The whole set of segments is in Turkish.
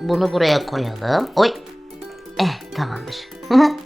bunu buraya koyalım. Oy. Eh tamamdır.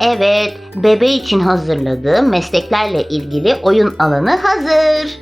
evet, bebe için hazırladığım mesleklerle ilgili oyun alanı hazır.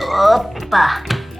Hoppa.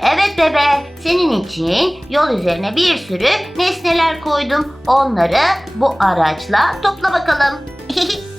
Evet bebe, senin için yol üzerine bir sürü nesneler koydum. Onları bu araçla topla bakalım.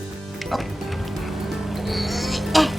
Bütün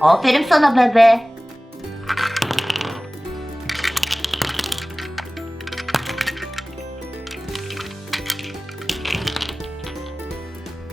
Aferin sana bebe.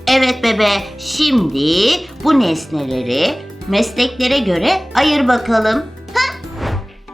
Evet bebe, şimdi bu nesneleri mesleklere göre ayır bakalım.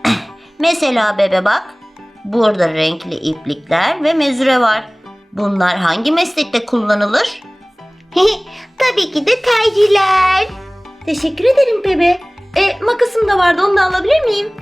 Mesela bebe bak, burada renkli iplikler ve mezure var. Bunlar hangi meslekte kullanılır? Tabii ki de tercihler. Teşekkür ederim bebe. E, makasım da vardı onu da alabilir miyim?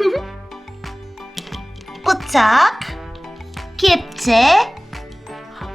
Bıçak, kepçe,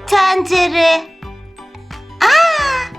tencere. Aa!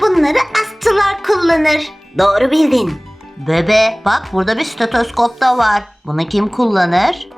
Bunları aşçılar kullanır. Doğru bildin. Bebe bak burada bir stetoskop da var. Bunu kim kullanır?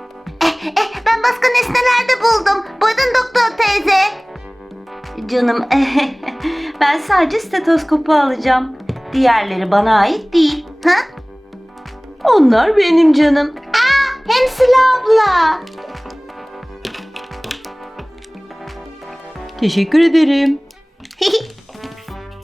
Eh, ben başka nesnelerde buldum. Buyurun doktor teyze. Canım ben sadece stetoskopu alacağım. Diğerleri bana ait değil. Ha? Onlar benim canım. Hemsile abla. Teşekkür ederim.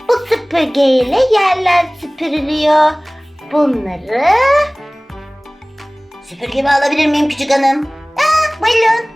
Bu süpürgeyle yerler süpürülüyor. Bunları... Süpürgemi alabilir miyim küçük hanım? Aa, buyurun.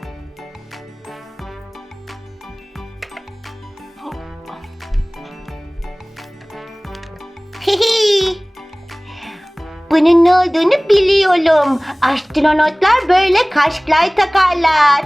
Bunun ne olduğunu biliyorum. Astronotlar böyle kaşklar takarlar.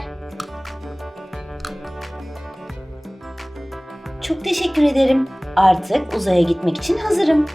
Çok teşekkür ederim. Artık uzaya gitmek için hazırım.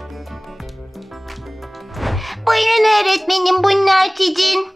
Buyurun öğretmenim bunlar sizin.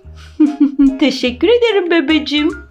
teşekkür ederim bebecim.